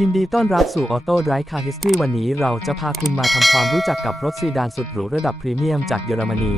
ยินดีต้อนรับสู่ Auto Drive Car History วันนี้เราจะพาคุณมาทำความรู้จักกับรถซีดานสุดหรูระดับพรีเมียมจากเยอรมนี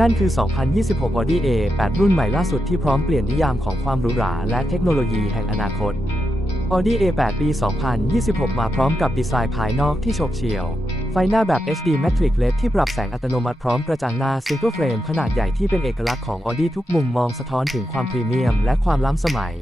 นั่นคือ 2026 Audi A8 รุ่นใหม่ล่าสุดที่พร้อมเปลี่ยนนิยามของความหรูหราและเทคโนโลยีแห่งอนาคต Audi A8 ปี 2026 มาพร้อมกับดีไซน์ภายนอกที่โฉบเฉี่ยว ไฟหน้าแบบ HD Matrix LED ที่ปรับแสงอัตโนมัติพร้อมกระจังหน้า Single Frame ขนาดใหญ่ที่เป็นเอกลักษณ์ของ Audi ทุกมุมมองสะท้อนถึงความพรีเมียมและความล้ำสมัย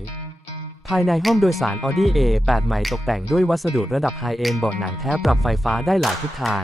ภายในห้องโดยสาร Audi A8 ใหม่ตกแต่งด้วยวัสดุระดับไฮเอนด์เบาะหนังแท้ปรับไฟฟ้าได้หลายทิศทาง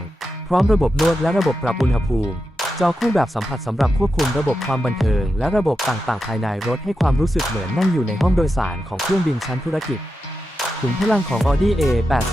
พร้อมระบบนวดและระบบปรับอุณหภูมิ จอคู่แบบสัมผัสสำหรับควบคุมระบบความบันเทิง และระบบต่างๆ ภายในรถให้ความรู้สึกเหมือนนั่งอยู่ในห้องโดยสารของเครื่องบินชั้นธุรกิจขุมพลังของ Audi A8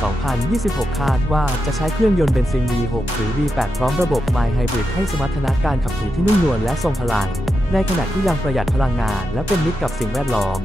2026 คาดว่าจะใช้เครื่องยนต์เบนซิน V6 หรือ V8 พร้อมระบบ My Hybrid ให้สมรรถนะการขับขี่ที่นุ่มนวลและทรงพลัง ในขณะที่ยังประหยัดพลังงาน และเป็นมิตรกับสิ่งแวดล้อม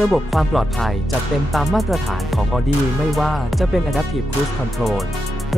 ระบบความปลอดภัยจัดเต็มตามมาตรฐานของ Audi ไม่ว่าจะเป็น Adaptive Cruise Control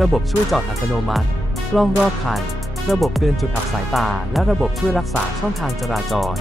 ระบบช่วยจอดอัตโนมัติ กล้องรอบคัน ระบบเตือนจุดอับสายตา และระบบช่วยรักษาช่องทางจราจร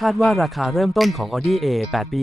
คาดว่าราคาเริ่มต้นของ Audi A8 ปี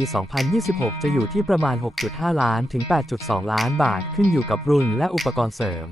2026 จะอยู่ที่ประมาณ 6.5 ล้านถึง 8.2 ล้านบาทขึ้นอยู่กับรุ่นและอุปกรณ์เสริม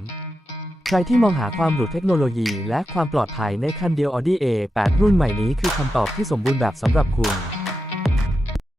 ใครที่มองหาความหรูเทคโนโลยี และความปลอดภัยในคันเดียว Audi A8 รุ่นใหม่นี้คือคำตอบที่สมบูรณ์แบบสำหรับคุณ